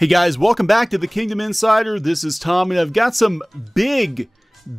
Hey guys, welcome back to the Kingdom Insider. This is Tom, and I've got some big,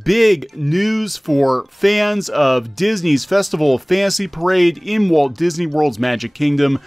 big news for fans of Disney's Festival of Fantasy Parade in Walt Disney World's Magic Kingdom.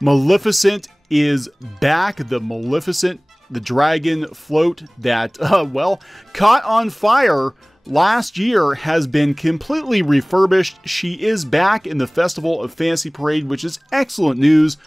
Maleficent is back. The Maleficent, the dragon float that, uh, well, caught on fire last year has been completely refurbished. She is back in the Festival of Fantasy Parade, which is excellent news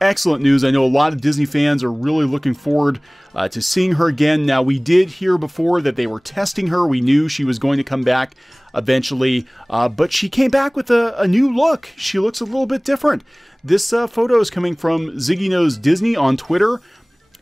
excellent news. I know a lot of Disney fans are really looking forward uh, to seeing her again. Now, we did hear before that they were testing her. We knew she was going to come back eventually, uh, but she came back with a, a, new look. She looks a little bit different. This uh, photo is coming from Ziggy Knows Disney on Twitter.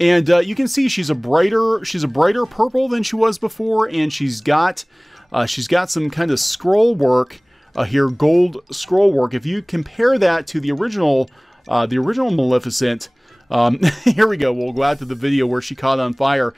And uh, you can see she's a brighter she's a brighter purple than she was before, and she's got uh, she's got some kind of scroll work uh, here, gold scroll work. If you compare that to the original uh, the original Maleficent, um, here we go. We'll go out to the video where she caught on fire.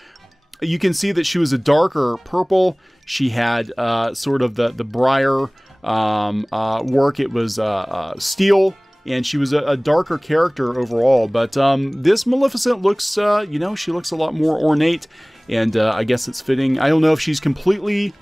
You can see that she was a darker purple. She had uh, sort of the, the briar um, uh, work. It was uh, uh, steel, and she was a, a darker character overall. But um, this Maleficent looks, uh, you know, she looks a lot more ornate, and I guess it's fitting. I don't know if she's completely,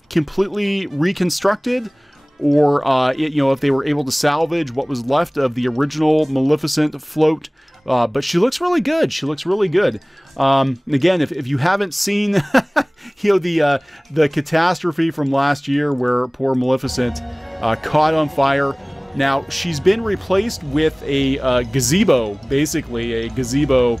completely reconstructed, or uh, it, you know if they were able to salvage what was left of the original Maleficent float. Uh, but she looks really good. She looks really good. Um, again, if, if you haven't seen, you know the uh, the catastrophe from last year where poor Maleficent uh, caught on fire. Now she's been replaced with a uh, gazebo, basically a gazebo.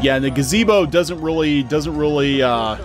Yeah, and the gazebo doesn't really doesn't really uh,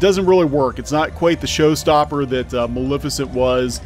doesn't really work. It's not quite the showstopper that Maleficent was.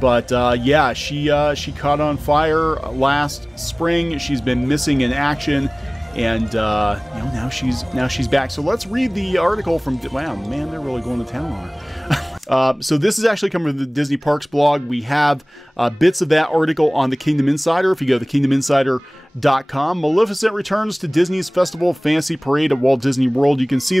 But uh, yeah, she uh, she caught on fire last spring. She's been missing in action, and uh, you know now she's now she's back. So let's read the article from. Wow, man, they're really going to town on her. Uh, so this is actually coming from the Disney Parks blog. We have uh, bits of that article on the Kingdom Insider. If you go to kingdominsider.com, Maleficent returns to Disney's Festival of Fantasy Parade at Walt Disney World. You can see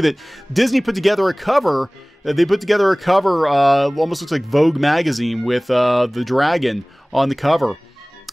that Disney put together a cover uh, they put together a cover, uh, almost looks like Vogue magazine, with uh, the dragon on the cover.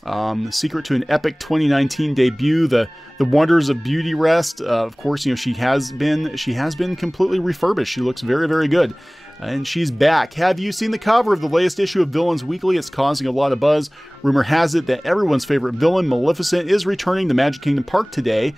Um, secret to an epic 2019 debut, the the wonders of Beauty Rest. Uh, of course, you know she has been she has been completely refurbished. She looks very very good, and she's back. Have you seen the cover of the latest issue of Villains Weekly? It's causing a lot of buzz. Rumor has it that everyone's favorite villain, Maleficent, is returning to Magic Kingdom Park today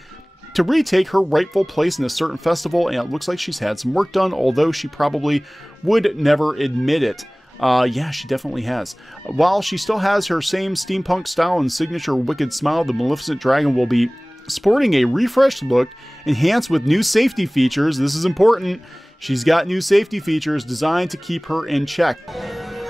to retake her rightful place in a certain festival, and it looks like she's had some work done, although she probably would never admit it. Uh, yeah, she definitely has. While she still has her same steampunk style and signature wicked smile, the Maleficent Dragon will be sporting a refreshed look, enhanced with new safety features. This is important. She's got new safety features designed to keep her in check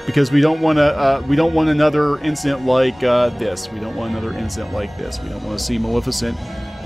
because we don't want to uh, we don't want another incident like uh, this. We don't want another incident like this. We don't want to see Maleficent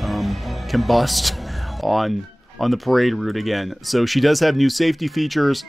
um, combust on on the parade route again. So she does have new safety features,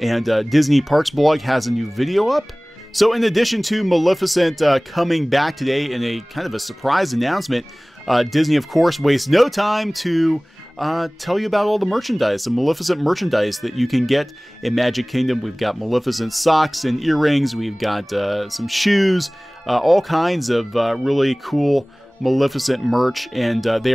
and uh, Disney Parks blog has a new video up. So in addition to Maleficent uh, coming back today in a kind of a surprise announcement, uh, Disney of course wastes no time to uh, tell you about all the merchandise, the Maleficent merchandise that you can get in Magic Kingdom. We've got Maleficent socks and earrings. We've got uh, some shoes, uh, all kinds of really cool Maleficent merch, and uh, they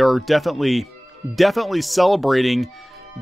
are definitely, definitely celebrating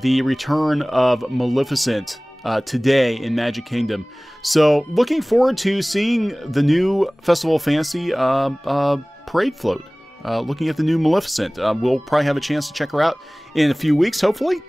the return of Maleficent uh, today in Magic Kingdom. So, looking forward to seeing the new Festival of Fantasy uh, uh parade float. Uh, looking at the new Maleficent. Uh, we'll probably have a chance to check her out in a few weeks, hopefully.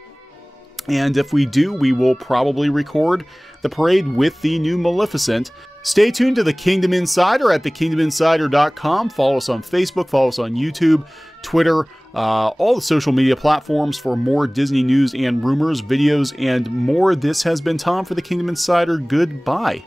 And if we do, we will probably record the parade with the new Maleficent. Stay tuned to the Kingdom Insider at thekingdominsider.com. Follow us on Facebook, follow us on YouTube, Twitter, uh, all the social media platforms for more Disney news and rumors, videos, and more. This has been Tom for the Kingdom Insider. Goodbye.